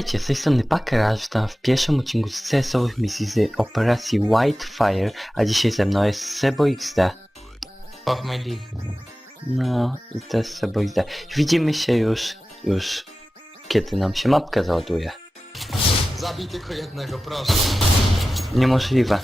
Witajcie, z tej strony Packer, witam w pierwszym odcinku z CS-owych misji z operacji Whitefire, a dzisiaj ze mną jest Sebo XD. Fuck my dick. No, i to jest Sebo XD. Widzimy się już, już, kiedy nam się mapka załaduje. Zabij tylko jednego, proszę. Niemożliwe.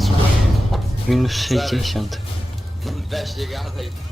Zabij. Minus 60. Weź nie gadaj.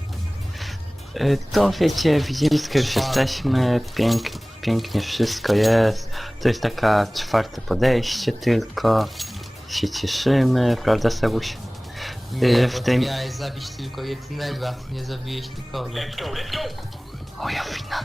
Y, To wiecie, widzimy, już jesteśmy, pięk, pięknie wszystko jest. To jest taka czwarte podejście tylko. Się cieszymy, prawda Sebuś? Nie, Y, w w bo tym- ty miałeś zabić tylko jednego, a ty nie zabiłeś nikogo. Moja wina.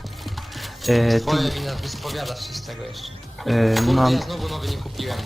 Tu, Twoja wina, wyspowiadasz się z tego jeszcze. y, Kurde, mam, ja znowu nowy nie kupiłem.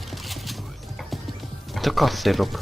to kosy rób.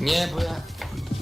Nie, bo ja...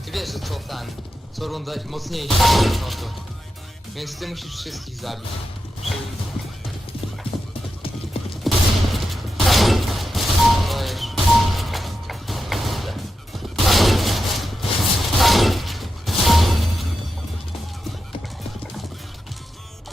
Ty wiesz, że co ten... Co runda mocniejszy no to. Więc ty musisz wszystkich zabić. To jest...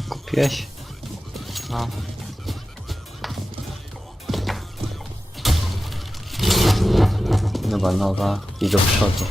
Kupiłeś? No. Nowa, nowa i do przodu.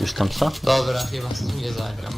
Już tam co? Dobra, chyba z tym nie zagram.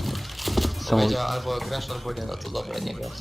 Są- Powiedział albo grasz, albo nie, no to dobra, nie grasz.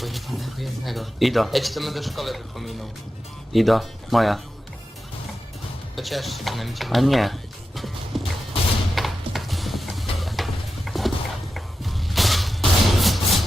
Bo nie mam tego jednego. Ido, Ja ci to będę w szkole wypominał. Ido, moja. To ciesz się, przynajmniej cię A nie.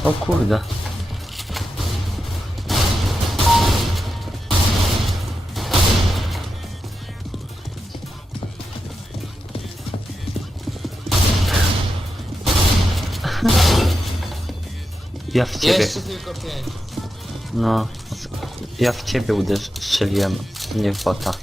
O kurde. Ja w ciebie. Jeszcze tylko pięć. No. Ja w ciebie uderz- strzeliłem, nie w bota.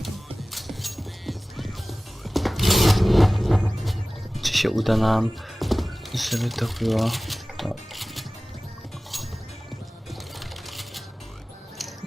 Czy się uda nam, żeby to było... O,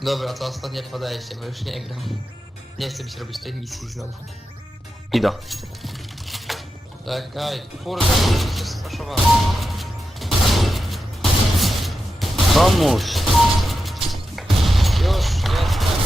Dobra, to ostatnie podejście, bo już nie gram. Nie chcę mi się robić tej misji znowu. Ido. Czekaj, kurde, się skraszowałem. Pomóż! Już, jestem.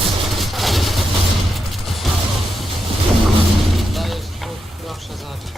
Dajesz dwóch, proszę zabić.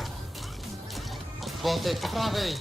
Po tej, po prawej!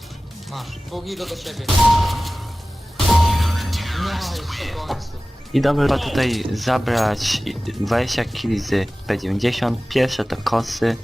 Masz, idą do siebie. No, już w końcu. I dobra tutaj zabrać 20 kg z P90. Pierwsze to kosy.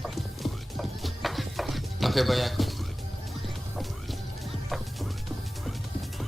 No chyba jak.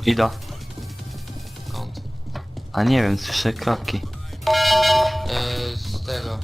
Ido. Kąt. A nie wiem, słyszę kroki. Eee, z tego.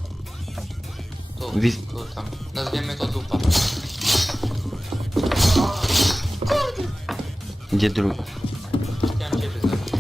Tu, Wiz- tu, tam. Nazwiemy to dupa. Gdzie drugi? Chciałem ciebie zabić.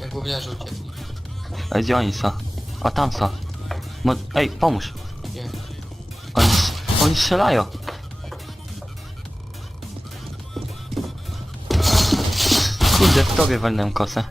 Jak gówniarze uciekli. A gdzie oni są? A tam są. Mo Ej, pomóż. Nie. Oni, oni strzelają. Kurde, w tobie walnę kosę.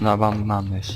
No, mam, mamy już.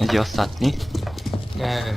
Gdzie ostatni? Nie wiem.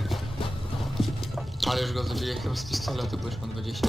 Ale już go zabiję chyba z pistoletu, bo już mam 20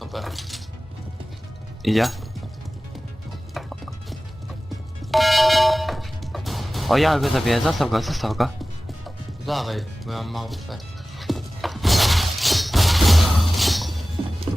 HP. Idzie? O, ja go zabiję, zostaw go, zostaw go. Dawaj, bo ja mam mało.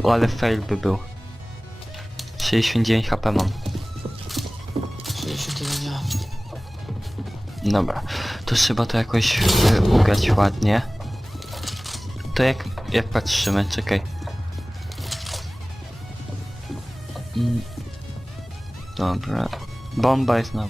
O, ale fail by był. 69 HP mam. 61 ja. Dobra, to trzeba to jakoś y, ugrać ładnie. To jak, jak patrzymy, czekaj. Mm. Dobra. Bomba jest na...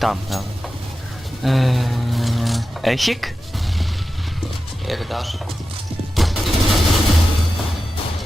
Tam, tam. Eee, Esik? Jak dasz?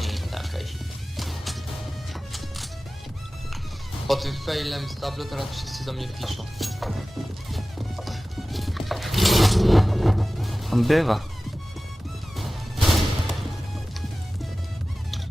I tak, ej. Po tym failem z tablu teraz wszyscy do mnie piszą. On bywa.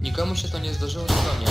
Nikomu się to nie zdarzyło, to nie.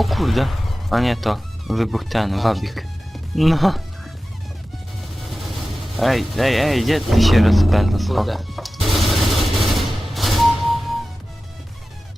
O kurde. A nie to. Wybuch ten, wabik. No. Ej, ej, ej, gdzie ty się rozpędzasz? O, Kurde.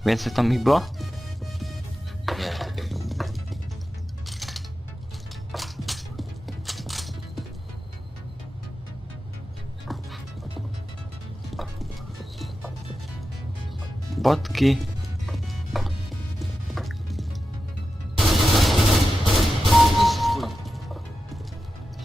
Więcej tam ich było? Nie. Botki.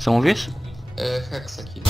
Co mówisz? E, hexakill.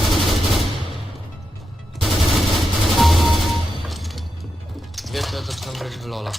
Wiesz, ja zaczynam grać w Lola.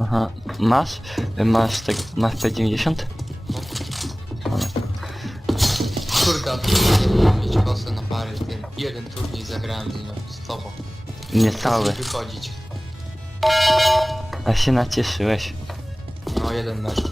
Aha. Masz? Masz tak, masz P90? No. Kurde, a ty nie mieć kosę na pary. Ten jeden turniej zagrałem z nią, z tobą. Nie Chcę cały. wychodzić. A się nacieszyłeś. No, jeden mecz.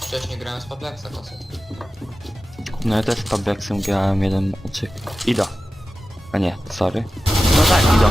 Wcześniej grałem z Pablexa kosą. No ja też z Pablexem grałem jeden meczyk. Ido. A nie, sorry. No tak, Ido.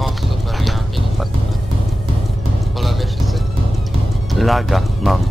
O, super, nie mam pieniędzy. Po lewej wszyscy? Laga mam.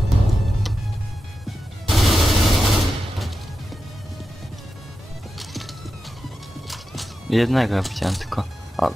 Jednego widziałem tylko. O.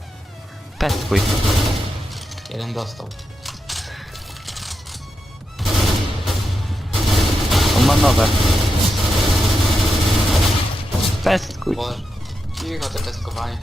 Pet twój. Jeden dostał. On ma nowe. Twój. Boże. Cicho, te testowanie.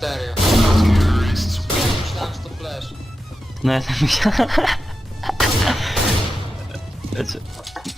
Serio. Myślałem, że to flash. No ja też myślałem...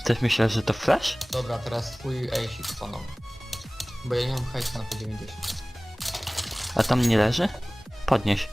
Też myślałem, że to flash? Dobra, teraz twój ASIC stanął. Bo ja nie mam hajsu na P90. A tam nie leży? Podnieś.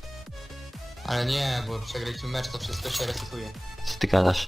Ale nie, bo przegraliśmy mecz, to wszystko się resetuje. Co ty gadasz?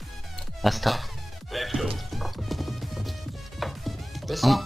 A sta... Tak. Wiesz co?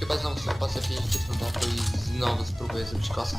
Chyba znowu sobie pasę 50 taku i znowu spróbuję zrobić kosę.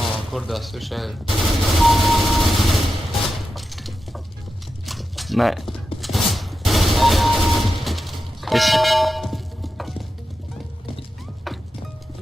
O kurde, słyszę... Me... Jeszcze...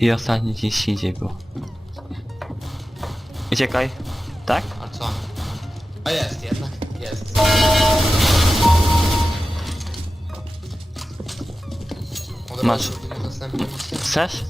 I ostatni gdzieś indziej był. Uciekaj. Tak? A co? A jest jednak, jest. Od Masz. razu robimy następną misję? Chcesz?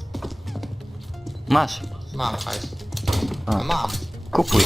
Masz. Mam hajs. A. No mam. Kupuj.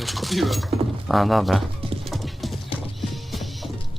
Już kupiłem. A, dobra.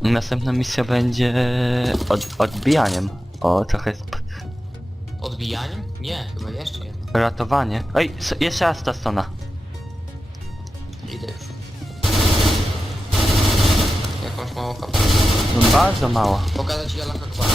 Następna misja będzie od, odbijaniem. O, trochę sp- Odbijaniem? Nie. Ratowanie. Ej, s- jeszcze raz ta strona. Idę już. Jakąś małą kapę. No, bardzo mało. Pokazać ci Akbar.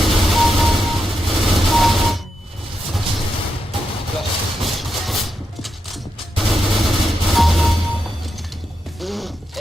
Flash.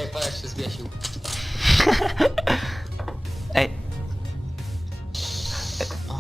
Ej, pa jak się zwiesił. Ej.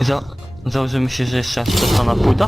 Za założymy się, że jeszcze raz ta strona pójdę?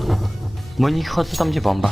Bo nie chodzę tam gdzie bomba.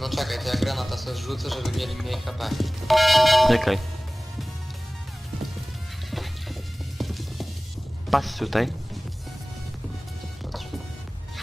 No czekaj, to ja granata sobie rzucę, żeby mieli mniej HP. Czekaj. Patrz tutaj. Patrz.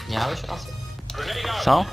Miałeś rację. Co?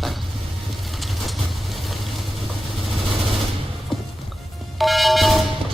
Tak.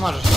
Możesz tak.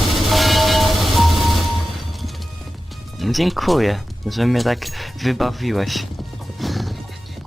Dziękuję, że mnie tak wybawiłeś.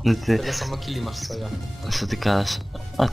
Ty, Tyle samo killi masz co ja. co ty gadasz? A...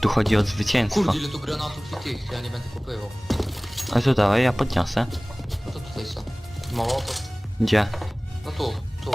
Tu chodzi o zwycięstwo. Kurde, ile tu granatów i tych, ja nie będę popływał. A tu dawaj, ja podniosę. No to tutaj są. Mołotów. Gdzie? No tu, tu.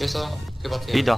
Wiesz co? Chyba ty. Idę.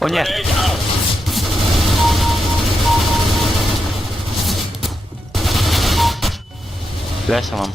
O nie! Lesza mam.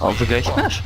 O, wygrałeś mecz?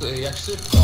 Ty, Jak szybko,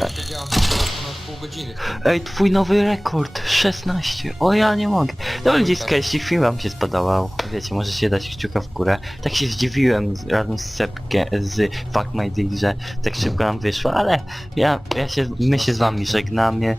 to siedziałam po telefonu pół godziny. Ej, twój nowy rekord, 16. O, ja nie mogę. No ludziska, jeśli film wam się spodobał, wiecie, możecie dać kciuka w górę. Tak się zdziwiłem z- razem z Sepkę, z Fuck My Dick, że tak szybko nam wyszło, ale ja, ja się, my się z wami żegnamy.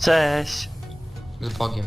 Cześć! Z Bogiem.